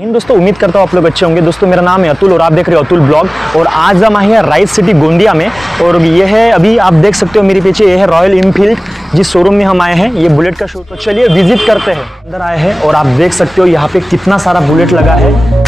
इन दोस्तों, उम्मीद करता हूँ आप लोग अच्छे होंगे। दोस्तों, मेरा नाम है अतुल और आप देख रहे हो अतुल ब्लॉग। और आज हम आए हैं राइट सिटी गोंदिया में। और ये है, अभी आप देख सकते हो मेरे पीछे, ये है रॉयल इनफील्ड जिस शोरूम में हम आए हैं। ये बुलेट का शोरूम तो चलिए विज़िट करते हैं। अंदर आए हैं और आप देख सकते हो यहाँ पे कितना सारा बुलेट लगा है।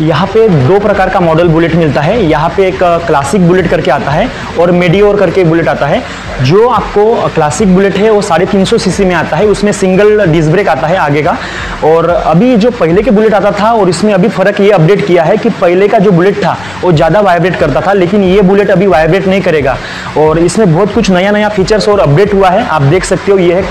यहाँ पे दो प्रकार का मॉडल बुलेट मिलता है। यहाँ पे एक क्लासिक बुलेट करके आता है और मेडियोर करके बुलेट आता है। जो आपको क्लासिक बुलेट है, वो साढ़े तीन सौ सीसी में आता है। उसमें सिंगल डिस्क ब्रेक आता है आगे का। और अभी जो पहले के बुलेट आता था और इसमें अभी फ़र्क ये अपडेट किया है कि पहले का जो बुलेट था, वो ज़्यादा वाइब्रेट करता था, लेकिन ये बुलेट अभी वाइब्रेट नहीं करेगा। और इसमें बहुत कुछ नया नया फीचर्स और अपडेट हुआ है। आप देख सकते हो, ये है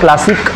क्लासिक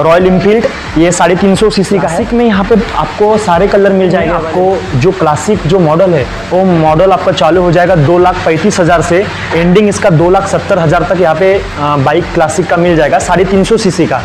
रॉयल इनफील्ड ये साढ़े तीन सौ सी सी का है। में यहाँ पे आपको सारे कलर मिल जाएँगे। आपको जो क्लासिक जो मॉडल है वो मॉडल आपका चालू हो जाएगा दो लाख पैंतीस हज़ार से। एंडिंग इसका दो लाख सत्तर हज़ार तक यहाँ पे बाइक क्लासिक का मिल जाएगा साढ़े तीन सौ सी का।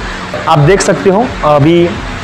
आप देख सकते हो अभी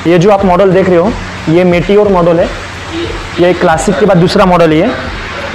ये जो आप मॉडल देख रहे हो ये मेटियोर मॉडल है। ये क्लासिक के बाद दूसरा मॉडल ये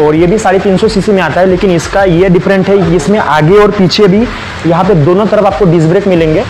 और ये भी साढ़े तीन सौ सी में आता है लेकिन इसका ये डिफरेंट है इसमें आगे और पीछे भी यहाँ पे दोनों तरफ़ आपको डिस्क ब्रेक मिलेंगे।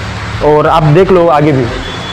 और आप देख लो आगे भी।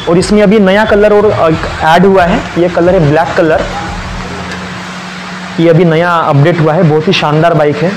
और इसमें अभी नया कलर और ऐड हुआ है। ये कलर है ब्लैक कलर। ये अभी नया अपडेट हुआ है। बहुत ही शानदार बाइक है।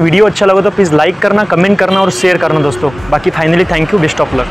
वीडियो अच्छा लगा तो प्लीज़ लाइक करना, कमेंट करना और शेयर करना दोस्तों। बाकी finally thank you, best of luck.